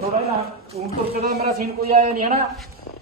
ਥੋੜਾ ਨਾ ਉਹ ਕੁਰਸੇ ਦਾ ਮੇਰਾ ਸੀਨ ਕੋਈ ਆਇਆ ਨਹੀਂ ਹਨਾ?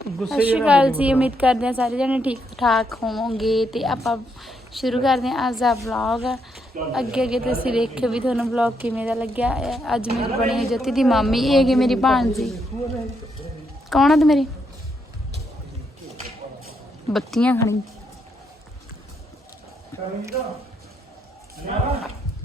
ਗੁੱਸੇ ਸਤਿ ਸ਼੍ਰੀ ਅਕਾਲ ਜੀ ਉਮੀਦ ਕਰਦੇ ਹਾਂ ਸਾਰੇ ਜਣੇ ਠੀਕ ਠਾਕ ਹੋਵੋਗੇ ਤੇ ਆਪਾਂ ਸ਼ੁਰੂ ਕਰਦੇ ਹਾਂ ਅੱਜ ਦਾ ਵਲੌਗ ਅੱਗੇ ਅੱਗੇ ਤੁਸੀਂ ਦੇਖਿਓ ਵੀ ਤੁਹਾਨੂੰ ਵਲੌਗ ਕਿਵੇਂ ਦਾ ਲੱਗਿਆ। ਹੈ। ਅੱਜ ਮੇਰੀ ਬਣੀ ਹੈ ਜੋਤੀ ਦੀ ਮਾਮੀ ਇਹ ਹੈਗੀ ਮੇਰੀ ਭਾਣਜੀ ਕੌਣ ਆ ਤੇ ਮੇਰੀ? ਬੱਤੀਆਂ ਖਣੀ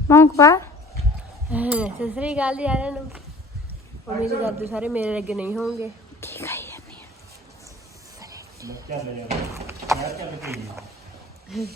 ਮੌਂਕ ਪਾ। ਸਤਿ ਸ੍ਰੀ ਅਕਾਲ ਜੀ ਸਾਰਿਆਂ ਨੂੰ ਉਮੀਦ ਕਰਦੇ ਸਾਰੇ ਮੇਰੇ ਅੱਗੇ ਨਹੀਂ ਹੋਣਗੇ। ਕੀ ਖਾਈ ਜਾਂਦੀ ਆ? ਚੱਲ ਯਾਰ ਯਾਰ ਚੱਲ ਪਈ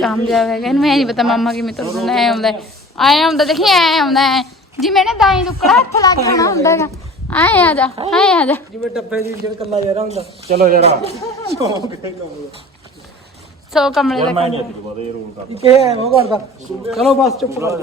ਕਾਮਯਾਬ ਹੈਗਾ ਇਹਨੂੰ ਮੈਂ ਨਹੀਂ ਪਤਾ ਮਾਮਾ ਕਿਵੇਂ ਤੁਰਦਾ ਐ ਆਉਂਦਾ ਦੇਖੀ ਐ ਆਉਂਦਾ ਜਿਵੇਂ ਨੇ ਦਾਈ ਦੁੱਕੜਾ ਹੱਥ ਲਾ ਕੇ ਆਉਣਾ ਹੁੰਦਾ ਹੈਗਾ। ਆਏ ਆ ਜਾ ਆਏ ਆ ਜਾ। ਜਿਵੇਂ ਟੱਪੇ ਦੀ ਇੰਜਣ ਕੱਲਾ ਯਾਰਾ ਹੁੰਦਾ। ਚਲੋ ਜਰਾ ਸੋ ਦਾ ਮੈਂ ਨਹੀਂ ਅੱਜ ਬਾਅਦ ਇਹ ਰੋਲ ਕਰ ਕੀ ਹੈ ਉਹ ਕਰਦਾ ਚਲੋ ਬਸ ਚੁੱਪ ਕਰ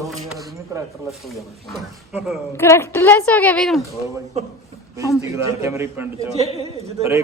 ਕਰੈਕਟਰਲੈਸ ਹੋ ਗਿਆ ਵੀ ਤੂੰ ਮੇਰੇ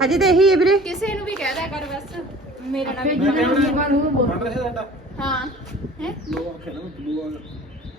ਹਜੇ ਤੇ ਇਹੀ ਹੈ ਵੀਰੇ। ਕਿਸੇ ਨੂੰ ਵੀ ਕਹਿ ਦਿਆ ਕਰ ਬਸ ਮੇਰਾ ਰਿਹਾ ਸਾਡਾ। ਹਾਂ ਹੈ? ਲੋ ਆਖੇ ਨਾ ਬਲੂ ਆ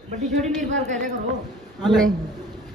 ਵੱਡੀ ਛੋਟੀ ਵੀਰਪਾਲ ਕਹਿ ਦਿਆ ਕਰੋ। ਨਹੀਂ।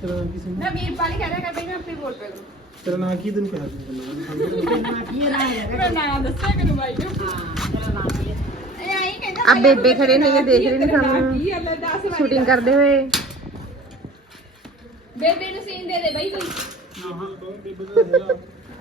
ਤੇਰਾ ਨਾਂ ਕੀ ਸੀ? ਮੈਂ ਵੀਰਪਾਲ ਹੀ ਕਹਿ ਦਿਆ ਕਰ ਬਈ ਮੈਂ ਆਪੇ ਬੋਲ ਪਿਆ ਕਰੂੰ ਤੇਰਾ ਨਾਂ ਕੀ ਤੈਨੂੰ ਕਿਹਾ ਸੀ? ਮੈਂ ਨਾਮ ਦੱਸਿਆ ਕਰੂੰ ਬਾਈ ਨੂੰ। ਹਾਂ ਤੇਰਾ ਨਾਮ ਕੀ ਹੈ? ਇਹ ਆਈ ਕਹਿੰਦਾ ਆ ਬੇਬੇ ਖੜੇ ਨੇ ਦੇਖ ਰਹੇ ਨੇ ਸਾਨੂੰ। ਕੀ ਹੈ? ਲੈ ਦੱਸ ਵਾਰੀ ਸ਼ੂਟਿੰਗ ਕਰਦੇ ਹੋਏ। ਬੇਬੇ ਨੂੰ ਸੀਨ ਦੇ ਦੇ ਬਾਈ ਕੋਈ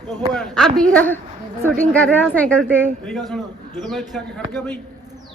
ਉਹ ਹੈ ਆ ਵੀਰਾ ਸ਼ੂਟਿੰਗ ਕਰ ਰਿਹਾ ਸਾਈਕਲ ਤੇ। ਮੇਰੀ ਗੱਲ ਸੁਣ ਜਦੋਂ ਮੈਂ ਇੱਥੇ ਆ ਕੇ ਖੜ ਗਿਆ ਬਈ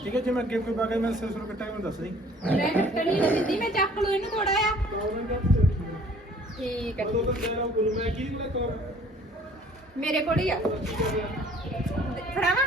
ਠੀਕ ਹੈ ਜੇ ਮੈਂ ਅੱਗੇ ਕੋਈ ਬਾਗੇ ਮੈਂ ਸਿਰ ਸੁਰ ਕੱਟਾਂਗਾ ਮੈਨੂੰ ਦੱਸ ਦੇ ਮੈਂ ਕੱਟਣੀ ਨਹੀਂ ਦਿੰਦੀ ਮੈਂ ਚੱਕ ਲੂ ਇਹਨੂੰ ਥੋੜਾ ਆ ਠੀਕ ਹੈ ਮੇਰੇ ਕੋਲ ਹੀ ਆ। ਫੜਾਵਾ?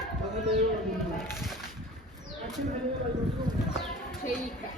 ਠੀਕ ਹੈ।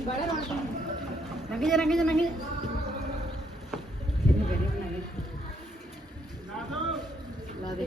ਬੜਾ ਰੌਣਕ ਨੰਗੀ ਜਾ ਨੰਗੀ ਜਾ ਨੰਗੀ ਲਾ ਦੇ।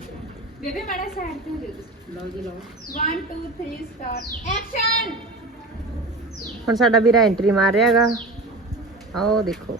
ਬੇਬੇ ਮਾੜਾ ਸਾਈਡ ਤੇ ਹੋ ਜਾਓ ਤੁਸੀਂ ਲਓ ਜੀ ਲਓ 1 2 3 ਸਟਾਰਟ ਐਕਸ਼ਨ ਹੁਣ ਸਾਡਾ ਵੀਰਾ ਐਂਟਰੀ ਮਾਰ ਰਿਹਾ ਹੈਗਾ। ਆਓ ਦੇਖੋ।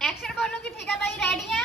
ਐਕਸ਼ਨ ਬੋਲੂਗੀ ਠੀਕ ਹੈ ਬਾਈ ਰੈਡੀ ਆ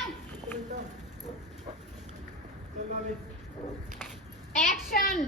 ਐਕਸ਼ਨ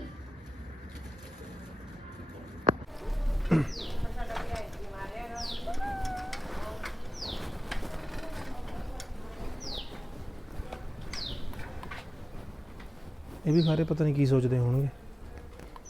ਇਹ ਵੀ ਸਾਰੇ ਪਤਾ ਨਹੀਂ ਕੀ ਸੋਚਦੇ ਹੋਣਗੇ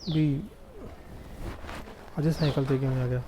ਵੀ ਅਜੇ ਸਾਈਕਲ ਤੇ ਕਿਵੇਂ ਆ ਗਿਆ।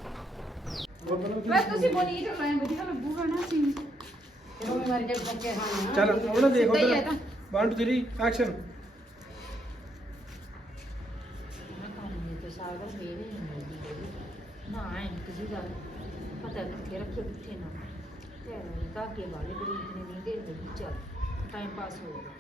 ਬਸ ਤੁਸੀਂ ਬੋਲੀ ਐ ਵਧੀਆ ਲੱਗੂਗਾ ਨਾ ਸੀਨ ਚੱਲ ਉਹਨਾਂ ਦੇਖ ਸਿੱਧਾ ਹੀ ਹੈ ਤਾਂ। 1 2 3 ਐਕਸ਼ਨ ਨਾ ਐਂ ਕਿਸੇ ਦਾ ਪਤਾ ਕਿੱਥੇ ਰੱਖੇ ਕਿੱਥੇ ਨਾ। ਤੇ ਧਾਗੇ ਵਾਲੇ ਬਰੀਕ ਨੇ ਨਹੀਂ ਦੇ ਦੇ ਚੱਲ ਟਾਈਮ ਪਾਸ ਹੋ ਗਿਆ।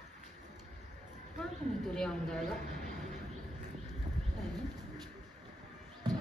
ਹਾਂ ਨਹੀਂ ਤੁਰਿਆ ਆਉਂਦਾ ਹੈਗਾ? ਹੈਂ? ਚੱਲ,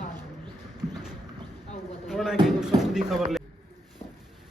ਆ ਜਾਊਗਾ। ਆਊਗਾ ਤਾਂ ਉਹਨਾਂ ਨੇ ਕੀ ਸੁੱਖ ਦੀ ਖਬਰ ਲੈ।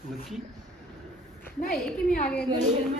ਲੱਕੀ ਨਾ ਇਹ ਕਿਵੇਂ ਆ ਗਿਆ ਗਲੀ ਫਿਰ ਮੈਂ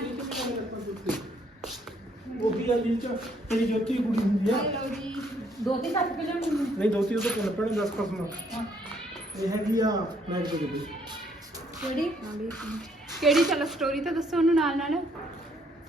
ਉਹ ਵੀ ਆ ਜੀ ਚ ਤੇਰੀ ਜੋਤੀ ਕੁੜੀ ਹੁੰਦੀ ਆ। ਲਓ ਜੀ। ਦੋ ਤਿੰਨ ਸੱਤ ਕਿਲੋ ਨਹੀਂ ਦੋਤੀ ਉਹ ਤਾਂ ਕੋਲ ਪੜੇ 10 ਪਰਸਨ ਇਹ ਹੈਗੀ ਆ ਮੈਂ ਕਿਹਾ ਜੀ ਕਿਹੜੀ? ਕਿਹੜੀ? ਚਲੋ ਸਟੋਰੀ ਤਾਂ ਦੱਸੋ ਉਹਨੂੰ ਨਾਲ ਨਾਲ।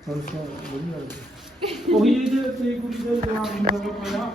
ਹੁਣ ਤਾਂ ਵਧੀਆ ਲੱਗਦੀ ਉਹੀ ਜੇ ਤੇਰੀ ਕੁੜੀ ਦਾ ਜਵਾਬ ਹੁੰਦਾ ਕੋਈ ਆ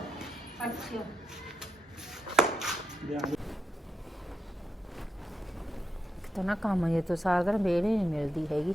ਅੱਛਾ ਤਾਂ ਨਾ ਕੰਮ ਜੇ ਤੋਂ ਸਾਰਾ ਦਿਨ ਵੇਲੇ ਨਹੀਂ ਮਿਲਦੀ ਹੈਗੀ।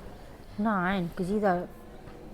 ਨਾ ਐਨ ਕਿਸੇ ਦਾ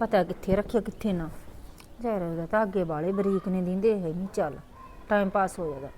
ਪਤਾ ਕਿੱਥੇ ਰੱਖਿਆ ਕਿੱਥੇ ਨਾ। ਜ਼ਹਿਰ ਉਹਦਾ ਤਾਂ ਅੱਗੇ ਵਾਲੇ ਬਰੀਕ ਨੇ ਦਿੰਦੇ ਹੈ ਨਹੀਂ ਚੱਲ ਟਾਈਮ ਪਾਸ ਹੋ ਜਾਦਾ।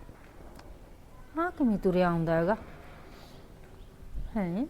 ਹਾਂ ਕਿਵੇਂ ਤੁਰਿਆ ਆਉਂਦਾ ਹੈਗਾ? ਹੈ?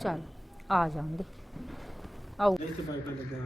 ਚੱਲ ਆ ਜਾਂਦੇ। ਆਓ। ਇਹ ਤੇ ਬਾਈਕ ਲੱਗਾ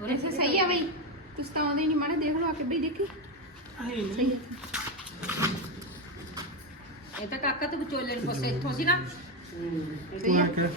ਵੈਸੇ ਸਹੀ ਆ ਬਈ ਤੁਸੀਂ ਤਾਂ ਆਉਂਦੇ ਨਹੀਂ ਮਾੜੇ ਦੇਖ ਲਓ ਆ ਕੇ ਬਈ ਦੇਖੀ। ਸਹੀ ਹੈ ਇਹ ਤਾਂ ਕਾਕਾ ਤੇ ਵਿਚੋਲੇ ਨੂੰ ਪੁੱਛ ਇੱਥੋਂ ਸੀ ਨਾ। ਤੂੰ ਐ ਕਹਿ।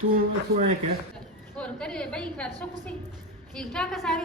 ਤੂੰ ਤੂੰ ਐ ਕਹਿ। ਹੋਰ ਕਰੇ ਬਈ ਖੈਰ ਸੁੱਖ ਸੀ ਠੀਕ ਠਾਕ ਆ ਸਾਰੇ?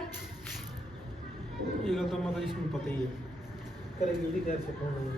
ਇਹ ਗੱਲ ਤਾਂ ਮਾਤਾ ਜੀ ਨੂੰ ਪਤਾ ਹੀ ਹੈ। ਉਹਦੀ ਖੈਰ ਸਿੱਖਾਉਣਾ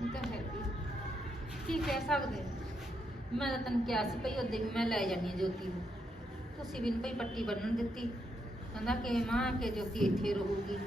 ਇਹ ਤਾਂ ਹੈ। ਕੀ ਕਹਿ ਸਕਦੇ? ਮੈਂ ਤਾਂ ਤੈਨੂੰ ਕਿਹਾ ਸੀ ਭਈ ਉਹਦੇ ਮੈਂ ਲੈ ਜਾਣੀ ਜੋਤੀ ਨੂੰ। ਤੁਸੀਂ ਵੀ ਨੀ ਭਈ ਪੱਟੀ ਬੰਨਣ ਦਿੱਤੀ। ਕਹਿੰਦਾ ਕਿ ਮਾਂ ਕਿ ਜੋਤੀ ਇੱਥੇ ਰਹੂਗੀ।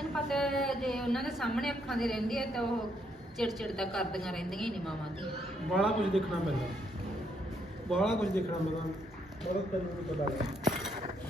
ਤੈਨੂੰ ਪਤਾ ਹੈ, ਜੇ ਉਹਨਾਂ ਦੇ ਸਾਹਮਣੇ ਅੱਖਾਂ ਦੇ ਰਹਿੰਦੀ ਹੈ ਤਾਂ ਉਹ ਚਿੜਚਿੜ ਤਾਂ ਕਰਦੀਆਂ ਰਹਿੰਦੀਆਂ ਹੀ ਨੇ ਮਾਵਾਂ ਦੀ ਬਾਹਲਾ ਕੁਝ ਦੇਖਣਾ ਪੈਂਦਾ। ਬਾਹਲਾ ਕੁਝ ਦੇਖਣਾ ਪੈਂਦਾ। ਬਹੁਤ ਤੈਨੂੰ ਵੀ ਪਤਾ ਹੈ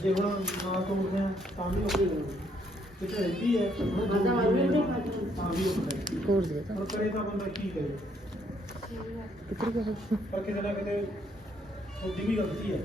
ਜੇ ਹੁਣ ਨਾ ਤੋੜਦੇ ਆ ਤਾਂ ਵੀ ਲੱਗਦੀ ਤੇ ਰਹਿੰਦੀ ਹੈ ਤਾਂ ਹੁਣ ਦੋ ਤਾਂ ਵੀ ਔਖਾ ਹੈ। ਕੋਰ ਦੇ ਹੁਣ ਕਰੇ ਤਾਂ ਬੰਦਾ ਕੀ ਕਰੇ? ਪਰ ਕਿਤੇ ਨਾ ਕਿਤੇ ਉਹਦੀ ਵੀ ਗਲਤੀ ਹੈ।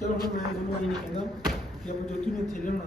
ਚਲੋ ਹੁਣ ਮੈਂ ਤੁਹਾਨੂੰ ਨਹੀਂ ਕਹਿੰਦਾ ਕਿ ਆਪਾਂ ਜੋਤੀ ਨੂੰ ਇੱਥੇ ਲਿਆਉਣਾ।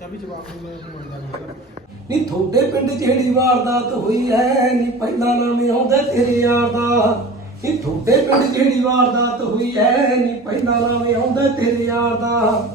ਜਾਂ ਜਵਾਬ ਨੂੰ ਮੈਂ ਮੰਨਦਾ ਨਹੀਂ ਹੈਗਾ। ਤੁਹਾਡੇ ਪਿੰਡ ਜਿਹੜੀ ਵਾਰਦਾਤ ਹੋਈ ਐ ਨੀ ਪਹਿਲਾਂ ਨਾਮ ਆਉਂਦਾ ਤੇਰੇ ਯਾਰ ਦਾ। ਨੀ ਤੁਹਾਡੇ ਪਿੰਡ ਜਿਹੜੀ ਵਾਰਦਾਤ ਹੋਈ ਐ ਨੀ ਪਹਿਲਾਂ ਨਾਮ ਆਉਂਦਾ ਤੇਰੇ ਯਾਰ ਦਾ।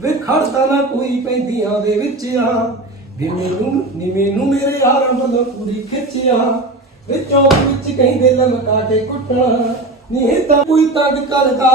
ਵੇ ਖੜਦਾ ਨਾ ਕੋਈ ਪੈਂਦੀਆਂ ਦੇ ਵਿੱਚ ਆ। ਵੀ ਮੈਨੂੰ, ਨੀ ਮੈਨੂੰ ਮੇਰੇ ਯਾਰਾਂ ਵੱਲੋਂ ਪੂਰੀ ਖਿੱਚਿਆ। ਵੇ ਚੌਕ ਵਿੱਚ ਕਹਿੰਦੇ ਲਮਕਾ ਕੇ ਕੁੱਟਣਾ। ਨੀ ਤਾਂ ਕੋਈ ਤੰਗ ਕਰਦਾ,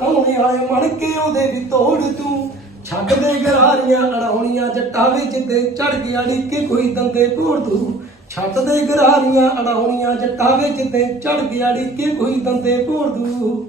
ਕੌਣੇ ਆਏ ਮਣ ਕੇ ਉਹਦੇ ਵੀ ਤੋੜ ਤੂੰ। ਛੱਡ ਦੇ ਗਰਾਰੀਆਂ ਅੜਾਉਣੀਆਂ ਜੱਟਾਂ ਵਿੱਚ ਤੇ ਚੜ ਗਿਆ ਕੇ ਕੋਈ ਦੰਦੇ ਘੋੜ ਤੂੰ ਛੱਡ ਦੇ ਗਰਾਰੀਆਂ ਅੜਾਉਣੀਆਂ ਜੱਟਾਂ ਵਿੱਚ ਤੇ ਚੜ ਗਿਆ ਕੇ ਕੋਈ ਦੰਦੇ ਘੋੜ ਤੂੰ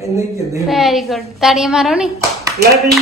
ਐਨੇ ਕਹਿੰਦੇ ਹੁੰਦੇ। ਵੈਰੀ ਗੁੱਡ ਤਾੜੀਆਂ ਮਾਰੋ ਨੀ? ਲੈ ਵੀ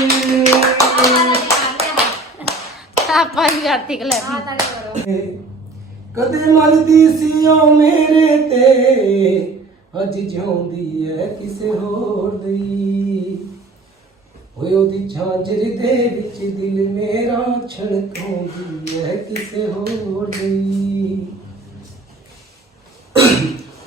ਆਪਾਂ ਜੀ ਕਰਤੀ ਕਲੈਪਿੰਗ ਕਦੇ ਮਰਦੀ ਸੀ ਉਹ ਮੇਰੇ ਤੇ ਅੱਜ ਜਿਉਂਦੀ ਐ ਕਿਸੇ ਹੋਰ ਲਈ ਓਏ ਉਹਦੀ ਝਾਂਜਰ ਦੇ ਵਿੱਚ ਦਿਲ ਮੇਰਾ ਛਣਕਾਉਂਦੀ ਐ, ਕਿਸੇ ਹੋਰ ਲਈ।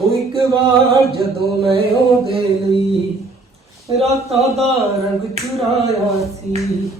ਉਹ ਇੱਕ ਵਾਰ ਜਦੋਂ ਮੈਂ ਉਹਦੇ ਲਈ ਰਾਤਾਂ ਦਾ ਰੰਗ ਚੁਰਾਇਆ ਸੀ,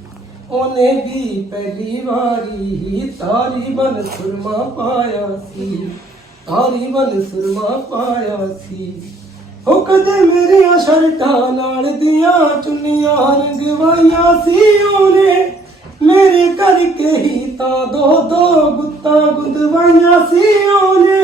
ਉਹਨੇ ਵੀ ਪਹਿਲੀ ਵਾਰੀ ਹੀ ਤਾਰੀ ਬਨ ਸੁਰਮਾ ਪਾਇਆ ਸੀ, ਤਾਰੀ ਬਨ ਸੁਰਮਾ ਪਾਇਆ ਸੀ। ਉਹ ਕਦੇ ਮੇਰੀਆਂ ਸ਼ਰਟਾਂ ਨਾਲ ਦੀਆਂ ਚੁੰਨੀਆਂ ਰੰਗਵਾਈਆਂ ਸੀ ਉਹਨੇ। ਮੇਰੇ ਕਰਕੇ ਹੀ ਤਾਂ ਦੋ ਦੋ ਗੁੱਤਾਂ ਗੁੰਦਵਾਈਆਂ ਸੀ ਉਹਨੇ।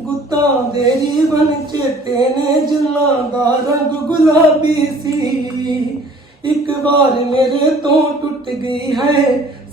ਗੁੱਤਾਂ ਦੇ ਜੀਵਨ ਚੇਤੇ ਨੇ ਜਿੰਨਾ ਦਾ ਰੰਗ ਗੁਲਾਬੀ ਸੀ। ਇੱਕ ਵਾਰ ਮੇਰੇ ਤੋਂ ਟੁੱਟ ਗਈ ਹੈ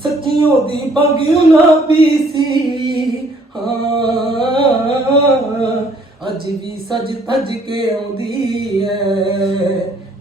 ਸੱਚੀਓ ਦੀ ਬੰਗ ਨਾ ਪੀ ਸੀ। ਹਾਂ। ਅੱਜ ਵੀ ਸਜ ਧਜ ਕੇ ਆਉਂਦੀ ਐ।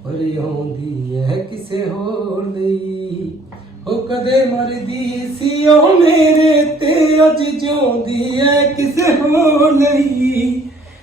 ਪਰ ਆਉਂਦੀ ਐ ਕਿਸੇ ਹੋਰ ਲਈ। ਉਹ ਕਦੇ ਮਰਦੀ ਸੀ ਉਹ ਮੇਰੇ ਤੇ ਅੱਜ ਜਿਉਂਦੀ ਐ ਕਿਸੇ ਹੋਰ ਲਈ।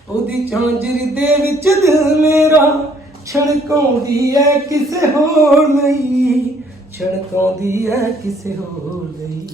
ਉਹਦੀ ਝਾਂਜਰ ਦੇ ਵਿੱਚ ਦਿਲ ਮੇਰਾ ਛਣਕਾਉਂਦੀ ਐ ਕਿਸੇ ਹੋਰ ਲਈ। ਛਣਕਾਉਂਦੀ ਐ ਕਿਸੇ ਹੋਰ ਲਈ।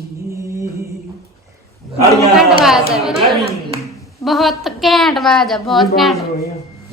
ਘੈਂਟ ਆਵਾਜ਼ ਆ ਵੀਰੇ ਬਹੁਤ ਘੈਂਟ ਆਵਾਜ਼ ਆ ਬਹੁਤ ਘੈਂਟ।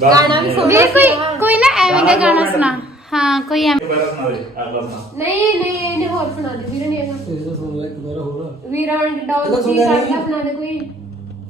ਗਾਣਾ ਵੀ ਸੁਣ। ਕੋਈ ਕੋਈ ਨਾ ਐਵੇਂ ਦਾ ਗਾਣਾ ਸੁਣਾ। ਹਾਂ ਕੋਈ ਐਵੇਂ ਬੜਾ ਸੁਣਾ ਦੇ ਅਗਲਾ ਸੁਣਾ ਨਹੀਂ ਨਹੀਂ ਇਹਨੇ ਹੋਰ ਸੁਣਾ ਦੇ ਵੀਰ ਨੇ ਇਹ ਤਾਂ ਸੁਣ ਲੈ ਇੱਕ ਵਾਰ ਹੋਰ। ਵੀਰਾਂ ਡੌਗ ਇਹਦਾ ਕੀ ਸੁਣਿਆ ਕਰਦਾ ਨਹੀਂ। ਸੁਣਾ ਦੇ ਕੋਈ।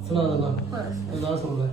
ਸੁਣਾ ਦੇਣਾ ਨਾ ਸੁਣ। ਲੈ।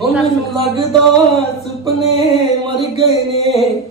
ਉਹ ਮੈਨੂੰ ਲੱਗਦਾ ਸੁਪਨੇ ਮਰ ਗਏ ਨੇ।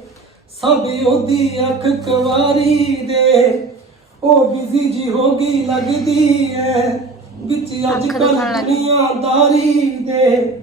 ਸਭ ਉਹਦੀ ਅੱਖ ਕਵਾਰੀ ਦੇ। ਉਹ ਬਿਜ਼ੀ ਜੀ ਹੋ ਗਈ ਲੱਗਦੀ ਐ। ਵਿੱਚ ਅੱਜ ਕੱਲ। ਦੁਨੀਆਦਾਰੀ ਦੇ।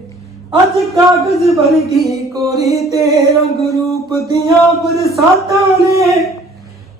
ਅੱਜ ਕਾਗਜ਼ ਵਰਗੀ ਕੋਰੀ ਤੇ ਰੰਗ ਰੂਪ ਦੀਆਂ ਬਰਸਾਤਾਂ ਨੇ।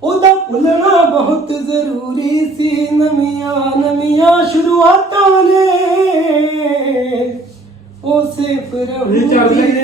ਉਹਦਾ ਭੁੱਲਣਾ ਬਹੁਤ ਜ਼ਰੂਰੀ ਸੀ ਨਵੀਆਂ ਨਵੀਆਂ ਸ਼ੁਰੂਆਤਾਂ ਨੇ। ਉਸੇ ਪ੍ਰਭੂ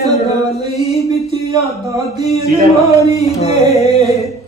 ਸਦਾ ਲਈ ਵਿੱਚ ਯਾਦਾਂ ਦੀ ਅਲਮਾਰੀ ਦੇ।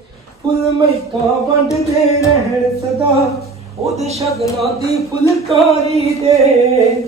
ਫੁੱਲ ਮਹਿਕਾ ਵੰਡਦੇ ਰਹਿਣ ਸਦਾ ਉਹਦੇ ਸ਼ਗਨਾਂ ਦੀ ਫੁਲਕਾਰੀ ਦੇ।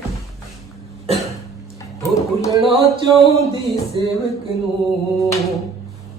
ਉਹ ਭੁੱਲਣਾ ਚਾਹੁੰਦੀ ਸੇਵਕ ਨੂੰ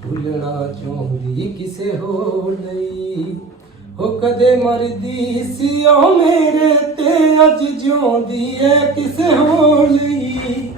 ਭੁੱਲਣਾ ਚਾਹੁੰਦੀ ਕਿਸੇ ਹੋਰ ਲਈ। ਉਹ ਕਦੇ ਮਰਦੀ ਸੀ, ਉਹ ਮੇਰੇ ਤੇ ਅੱਜ ਜਿਉਂਦੀ ਐ ਕਿਸੇ ਹੋਰ ਲਈ।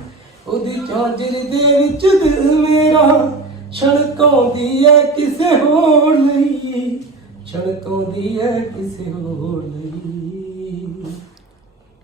ਉਹਦੀ ਝਾਂਜਰ ਦੇ ਵਿੱਚ ਦਿਲ ਮੇਰਾ ਛਣਕਾਉਂਦੀ ਐ ਕਿਸੇ ਹੋਰ ਕਿਸੇ ਹੋਰ ਲਈ।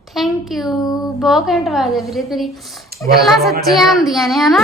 ਥੈਂਕ ਯੂ ਬਹੁਤ ਘੈਂਟ ਆਵਾਜ਼ ਹੈ ਵੀਰੇ ਤੇਰੀ। ਇਹ ਗੱਲਾਂ ਸੱਚੀਆਂ ਹੁੰਦੀਆਂ ਨੇ ਹਨਾ?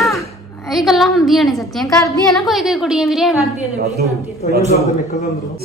ਇਹ ਗੱਲਾਂ ਹੁੰਦੀਆਂ ਨੇ ਸੱਚੀਆਂ। ਕਰਦੀਆਂ ਨਾ ਕੋਈ ਕੋਈ ਕੁੜੀਆਂ ਵੀਰੇ ਐਵੇਂ।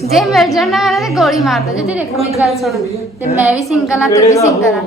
ਜੇ ਮਿਲ ਜਾਣਾ ਨਾ ਤੇ ਗੋਲੀ ਮਾਰ ਦੋ। ਜੇ ਦੇਖ ਮੇਰੀ ਗੱਲ ਸੁਣ। ਤੇ ਮੈਂ ਵੀ ਸਿੰਗਲ ਆ ਤੂੰ ਵੀ ਸਿੰਗਲ ਆ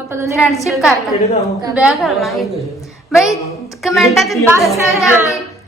ਆਪਾਂ ਦੋਨੇ ਫਰੈਂਡਸ਼ਿਪ ਕਰ ਉਹ? ਵਿਆਹ ਕਰ ਲਾਂਗੇ। ਬਈ ਕਮੈਂਟਾਂ ਤੇ ਦੱਸ ਜਾ।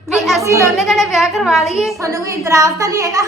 ਵੀ ਅਸੀਂ ਦੋਨੇ ਜਣੇ ਵਿਆਹ ਕਰਵਾ ਲਈਏ। ਸਾਨੂੰ ਕੋਈ ਇਤਰਾਜ਼ ਤਾਂ ਨਹੀਂ ਹੈਗਾ।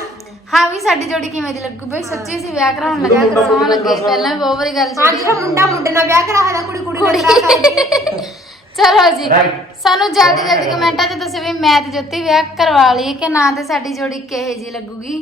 ਹਾਂ ਵੀ ਸਾਡੀ ਜੋੜੀ ਕਿਵੇਂ ਦੀ ਲੱਗੂ ਬਈ? ਸੱਚੀ ਸੀ ਵਿਆਹ ਕਰਾਉਣ ਲੱਗਾ ਤਾਂ ਸੋਹਣਾ ਲੱਗੇ। ਪਹਿਲਾਂ ਵੀ ਬਹੁਤ ਵਾਰੀ ਗੱਲ ਅੱਜ ਚੱਲੀ ਤਾਂ ਮੁੰਡਾ ਮੁੰਡੇ ਨਾਲ ਵਿਆਹ ਕਰਾਇਆ ਕੁੜੀ ਕੁੜੀ ਨਾਲ ਚਲੋ ਜੀ ਸਾਨੂੰ ਜਲਦੀ ਜਲਦੀ ਕਮੈਂਟਾਂ 'ਚ ਦੱਸੋ ਵੀ ਮੈਂ ਤੇ ਜੋਤੀ ਵਿਆਹ ਕਰਵਾ ਲਈਏ ਕਿ ਨਾ ਤੇ ਸਾਡੀ ਜੋੜੀ ਕਿਹੇ ਜੀ ਲੱਗੂਗੀ।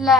ਲੈ।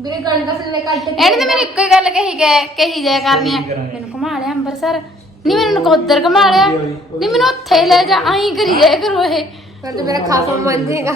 ਵੀਰੇ ਗਾਣੇ ਦਾ ਫਿਲਮੇ ਕੱਟ ਇਹਨੇ ਤਾਂ ਮੈਨੂੰ ਇੱਕੋ ਹੀ ਗੱਲ ਕਹੀ ਗਏ ਕਹੀ ਜਾਇਆ ਕਰਨੀ ਆ। ਮੈਨੂੰ ਘੁਮਾ ਲਿਆ ਅੰਬਰਸਰ। ਨਹੀਂ ਮੈਨੂੰ ਨਕੋਦਰ ਘੁਮਾ ਲਿਆ। ਨਹੀਂ ਮੈਨੂੰ ਉੱਥੇ ਲੈ ਜਾ ਆਈ ਕਰੀ ਜਾਇਆ ਕਰੋ ਇਹ। ਪਰ ਤੂੰ ਮੇਰਾ ਖਾਸਾ ਮੰਨ ਜਾਏਗਾ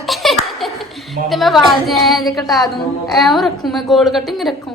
ਤੇ ਮੈਂ ਵਾਲ ਜੇ ਕਟਾ ਦੂੰ ਐਂ ਰੱਖੂ ਮੈਂ ਗੋਲ ਕਟਿੰਗ ਰੱਖੂ।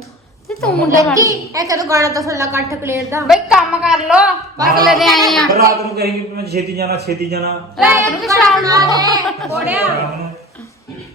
ਤੇ ਤੂੰ ਮੁੰਡਾ ਬਣ। ਇਹ ਕਦੋਂ ਗਾਣਾ ਤਾਂ ਸੁਣ ਲਾ ਕੱਟ ਕਲੀਅਰ ਦਾ? ਬਈ ਕੰਮ ਕਰ ਲੋ ਬਸ ਲੈ ਦੇ ਆਏ ਆ। ਫਿਰ ਰਾਤ ਨੂੰ ਕਹੇਗੀ ਵੀ ਮੈਂ ਛੇਤੀ ਜਾਣਾ ਛੇਤੀ ਜਾਣਾ। ਰਾਤ ਨੂੰ ਸ਼ਾਮ ਨੂੰ ਕੋੜਿਆ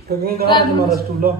ਕਿਉਂਕਿ ਗਾਣਾ ਤੁਹਾਡਾ ਸਟੂਲਾ ਆ।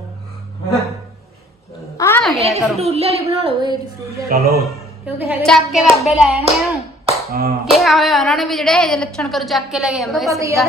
ਨਾ ਗਿਆ ਕਰੋ। ਸਟੂਲੇ ਵਾਲੀ ਬਣਾ ਲਓ ਇਹ ਸਟੂਲੇ ਚਲੋ। ਕਿਉਂਕਿ ਹੈਗਾ ਚੱਕ ਕੇ ਬਾਬੇ ਲੈ ਆਣਗੇ ਇਹਨੂੰ ਹਾਂ। ਕਿਹਾ ਹੋਇਆ ਉਹਨਾਂ ਨੇ ਵੀ ਜਿਹੜੇ ਇਹ ਜਿਹੇ ਲੱਛਣ ਕਰੂ ਚੱਕ ਕੇ ਲੈ ਕੇ ਪਤਾ ਆਉਂਦੇ ਯਾਰ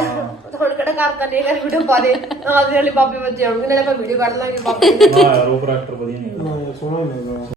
ਹੁਣ ਕਿਹੜਾ ਕੰਮ ਕਰਨੇ ਕਰ ਵੀਡੀਓ ਪਾ ਦੇ। ਆਹ ਵਾਲੇ ਬਾਬੇ ਬੱਚੇ ਆਉਣਗੇ ਨਾਲੇ ਆਪਾਂ ਵੀਡੀਓ ਕੱਢ ਲਾਂਗੇ ਬਾਬੇ। ਵਾਹ ਯਾਰ ਉਹ ਵਧੀਆ ਨਹੀਂ ਹਾਂ ਸੋਹਣਾ ਮਿਲਦਾ